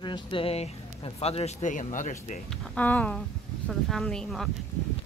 Children's Day and Father's Day and Mother's Day. Ah, oh, so the family month.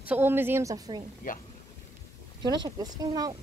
So all museums are free. Yeah. Do you want to check this thing out?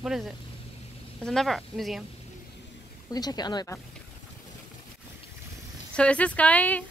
What is it? There's another museum. We can check it on the way back. So is this guy?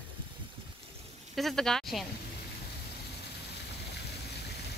This is the guy. Chin.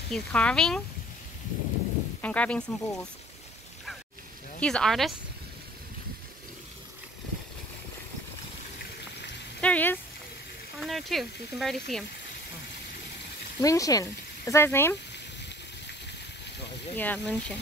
He's carving and grabbing some bulls. He's an artist. There he is. On there too. You can barely see him. Moonshin. Is that his name? Yeah, Moonshin.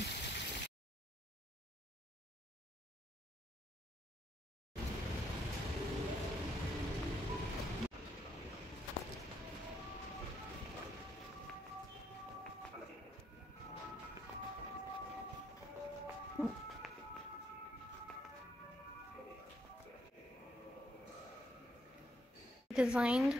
Designed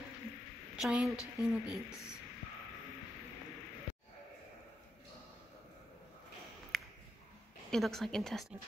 giant anal beads. It looks like intestine.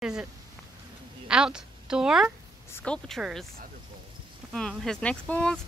Is it outdoor sculptures? Mm, his next balls.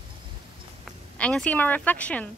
I can see my reflection.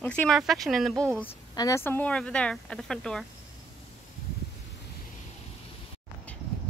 I can see my reflection in the bowls. And there's some more over there at the front door.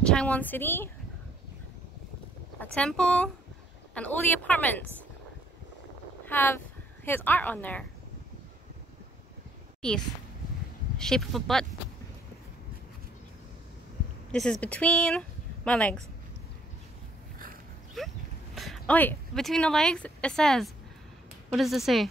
Changwon City, a temple, and all the apartments have his art on there. Piece, shape of a butt. This is between my legs. Oh wait, between the legs, it says, what does it say?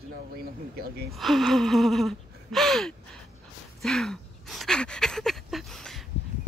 Do not lean against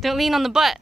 Don't lean on the butt.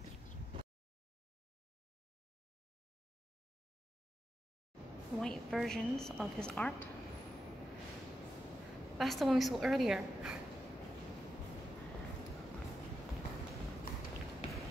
White versions of his art. That's the one we saw earlier.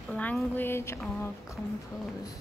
Language of compose.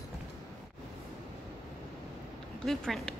Blueprint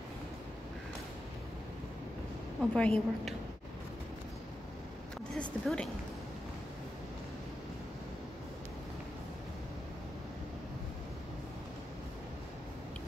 of where he worked. This is the building.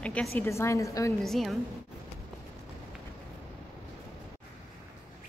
I guess he designed his own museum.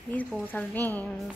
These balls have veins.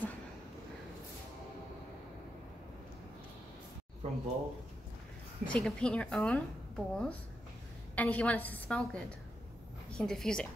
From bowl. So you can paint your own balls. And if you want it to smell good, you can diffuse it.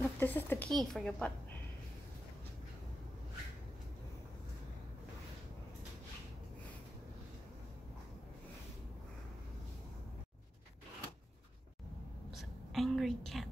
Look, this is the key for your butt. Angry cat.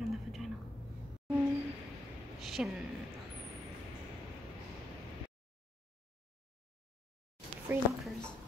And the vagina. Shin. Free knockers.